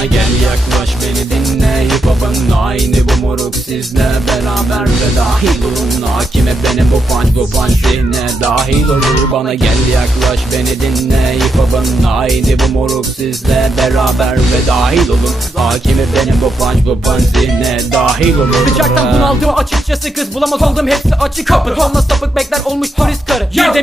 Bana gel yaklaş beni dinle. Hip hop'un aynı bu moruk sizle beraber ve dahil olun. Hakime benim bu punch bu punch zihne dahil olur. Bana gel yaklaş beni dinle. Hip hop'un aynı bu moruk sizle beraber ve dahil olun. Hakime benim bu punch bu punch zihne dahil olur Sıcaktan bunaldım açıkçası kız bulamaz oldum hepsi açık. Kapı Tonla sapık bekler olmuş turist karı. Bir de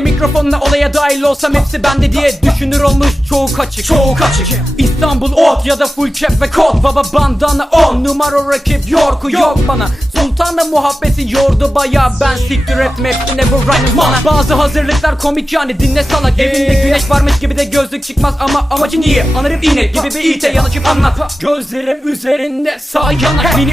mikrofonla olaya dahil olsam hepsi bende diye düşünür olmuş çoğu kaçık. Çoğu kaçık. İstanbul ot ya da full cap ve kot. Baba bandana on numara rakip yorku yok bana. Sultanla muhabbeti yordu baya ben siktir etme hepsine bu rhyme'ım sana. Bazı hazırlıklar komik yani dinle salak Evinde güneş varmış gibi de gözlük çıkmaz ama amacın iyi. Anırıp iğne gibi bir ite yanaşıp anlat. Gözlerim üzerinde sağ yanak Mini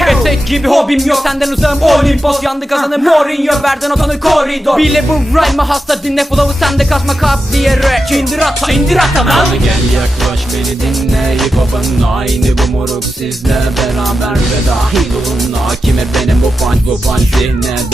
etek gibi hobim yok senden uzağım. Olimpos yandı kazanım Mourinho verden otanı koridor. Bile bu rhyme'ı hasta dinle flow'u sende kasma kap diye rap. İndir ata indir ata lan. Gel yaklaş beni dinle. Hip hop'un aynı bu moruk sizle beraber ve dahil olun Hakime benim bu punch bu punch olur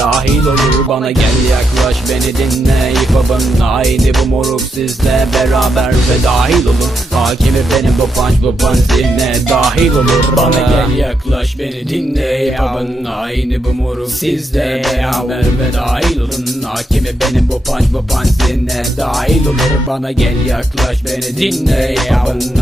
Bana gel yaklaş beni dinle. Hip aynı bu moruk sizle beraber ve dahil olun Hakime benim bu punch bu punch zihne dahil olur. Bana gel yaklaş beni dinle. Hip aynı bu moruk sizle beraber ve dahil olun. Hakime benim bu punch bu punch zihne dahil olur. Bana gel yaklaş beni dinle. Bu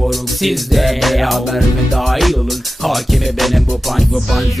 moruk sizde Beraber ve dahil olun Hakime benim bu punch bu punch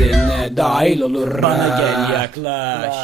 dahil olur. Bana gel yaklaş